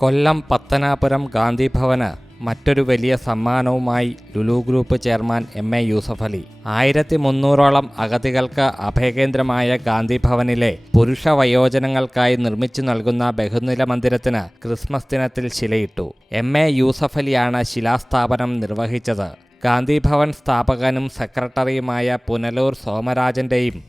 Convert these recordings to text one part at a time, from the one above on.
കൊല്ലം പത്തനാപുരം ഗാന്ധി ഭവന് മറ്റൊരു വലിയ സമ്മാനവുമായി Lulu group chairman M A Yusuff Ali. ആയിരത്തി മുന്നൂറോളം അഗതികൾക്ക് അഭയകേന്ദ്രമായ ഗാന്ധി ഭവനിലെ പുരുഷ വയോജനങ്ങൾക്കായി നിർമ്മിച്ചു നൽകുന്ന ബഹുനില മന്ദിരത്തിന് ക്രിസ്മസ് ദിനത്തിൽ ശിലയിട്ടു. എം എ യൂസഫ് അലിയാണ് ശിലാസ്ഥാപനം നിർവഹിച്ചത്. ഗാന്ധി ഭവൻ സ്ഥാപകനും സെക്രട്ടറിയുമായ പുനലൂർ സോമരാജന്റെയും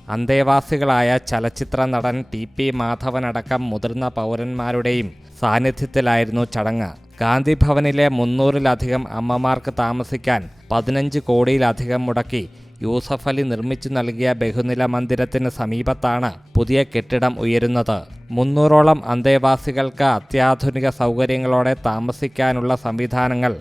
അന്തേവാസികളായ ചലച്ചിത്ര നടൻ ടി പി മാധവനടക്കം മുതിർന്ന പൗരന്മാരുടെയും സാന്നിധ്യത്തിലായിരുന്നു ചടങ്ങ്. ഗാന്ധിഭവനിലെ മുന്നൂറിലധികം അമ്മമാർക്ക് താമസിക്കാൻ പതിനഞ്ച് കോടിയിലധികം മുടക്കി യൂസഫ് അലി നിർമ്മിച്ചു നൽകിയ ബഹുനില മന്ദിരത്തിന് സമീപത്താണ് പുതിയ കെട്ടിടം ഉയരുന്നത്. മുന്നൂറോളം അന്തേവാസികൾക്ക് അത്യാധുനിക സൗകര്യങ്ങളോടെ താമസിക്കാനുള്ള സംവിധാനങ്ങൾ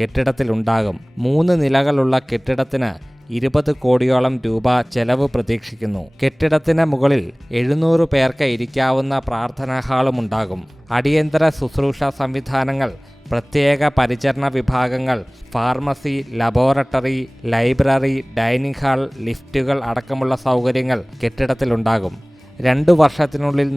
കെട്ടിടത്തിലുണ്ടാകും. മൂന്ന് നിലകളുള്ള കെട്ടിടത്തിന് ഇരുപത് കോടിയോളം രൂപ ചെലവ് പ്രതീക്ഷിക്കുന്നു. കെട്ടിടത്തിന് മുകളിൽ എഴുന്നൂറ് പേർക്ക് ഇരിക്കാവുന്ന പ്രാർത്ഥനാ ഹാളുമുണ്ടാകും അടിയന്തര ശുശ്രൂഷ സംവിധാനങ്ങൾ പ്രത്യേക പരിചരണ വിഭാഗങ്ങൾ pharmacy laboratory library dining hall ലിഫ്റ്റുകൾ അടക്കമുള്ള സൗകര്യങ്ങൾ കെട്ടിടത്തിലുണ്ടാകും. രണ്ടു വർഷത്തിനുള്ളിൽ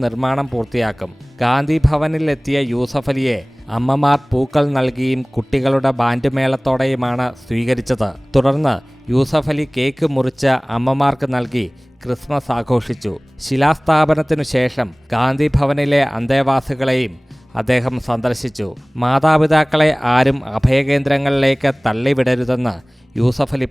നിർമ്മാണം പൂർത്തിയാക്കും. ഗാന്ധി ഭവനിൽ എത്തിയ യൂസഫ് അലിയെ അമ്മമാർ പൂക്കൾ നൽകിയും കുട്ടികളുടെ ബാൻഡ് മേളത്തോടെയുമാണ് സ്വീകരിച്ചത്. തുടർന്ന് യൂസഫ് അലി കേക്ക് മുറിച്ച് അമ്മമാർക്ക് നൽകി ക്രിസ്മസ് ആഘോഷിച്ചു. ശിലാസ്ഥാപനത്തിനു ശേഷം ഗാന്ധി ഭവനിലെ അന്തേവാസികളെയും അദ്ദേഹം സന്ദർശിച്ചു. മാതാപിതാക്കളെ ആരും അഭയകേന്ദ്രങ്ങളിലേക്ക് തള്ളിവിടരുതെന്ന് യൂസഫ് അലി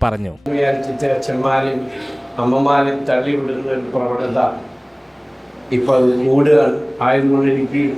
പറഞ്ഞു. അമ്മമാരെയും തള്ളിവിടുന്ന ഒരു പ്രവണത ഇപ്പോൾ കൂടുകയാണ് ആയതുകൊണ്ട് എനിക്ക്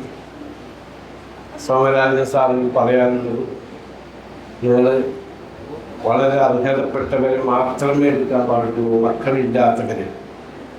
സോമരാജൻ സാറിന് പറയാനുള്ളത് നിങ്ങൾ വളരെ അർഹതപ്പെട്ടവരെ മാത്രമേ എടുക്കാൻ പാടുള്ളൂ. മക്കളില്ലാത്തവരെ.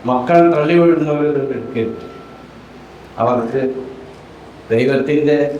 മക്കൾ തള്ളിവിടുന്നവരെ നിങ്ങൾ എടുക്കരുത് അവർക്ക് ദൈവത്തിന്റെ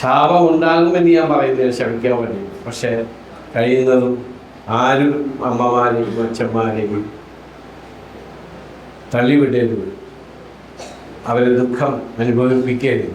ശാപം ഉണ്ടാകുമെന്ന് ഞാൻ പറയുന്നത് ക്ഷമിക്കാൻ വേണ്ടി. പക്ഷേ കഴിയുന്നതും ആരും അമ്മമാരെയും അച്ഛന്മാരെയും തള്ളിവിടരുത് അവരെ ദുഃഖം അനുഭവിപ്പിക്കരുത്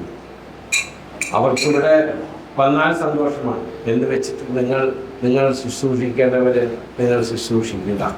അവർക്കിവിടെ വന്നാൽ സന്തോഷമാണ്. എന്ന് വെച്ചിട്ട് നിങ്ങൾ നിങ്ങൾ ശുശ്രൂഷിക്കേണ്ടവരെ നിങ്ങൾ ശുശ്രൂഷിക്കുക.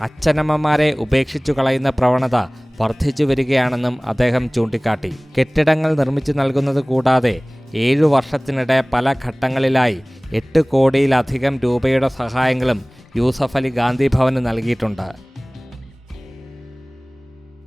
അച്ഛനമ്മമാരെ ഉപേക്ഷിച്ചു കളയുന്ന പ്രവണത വർദ്ധിച്ചു വരികയാണെന്നും അദ്ദേഹം ചൂണ്ടിക്കാട്ടി. കെട്ടിടങ്ങൾ നിർമ്മിച്ചു നൽകുന്നത് കൂടാതെ ഏഴു വർഷത്തിനിടെ പല ഘട്ടങ്ങളിലായി എട്ട് കോടിയിലധികം രൂപയുടെ സഹായങ്ങളും യൂസഫ് അലി ഗാന്ധി ഭവന് നൽകിയിട്ടുണ്ട്.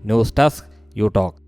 No Tusk, you talk.